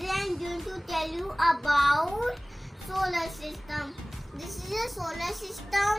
Today I'm going to tell you about solar system. This is a solar system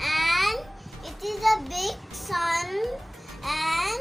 and it is a big sun and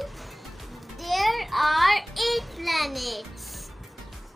there are eight planets.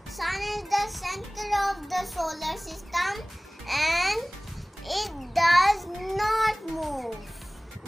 Sun is the center of the solar system and it does not move.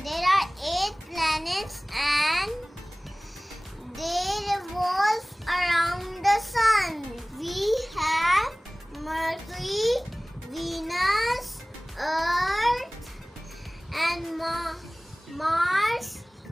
There are eight planets and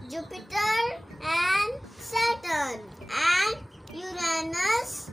Jupiter, and Saturn, and Uranus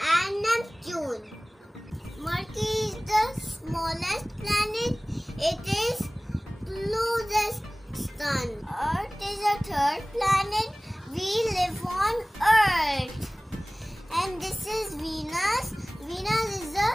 and Neptune. Mercury is the smallest planet. It is closest sun. Earth is a third planet. We live on Earth. And this is Venus. Venus is the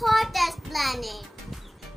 hottest planet.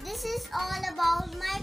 This is all about my.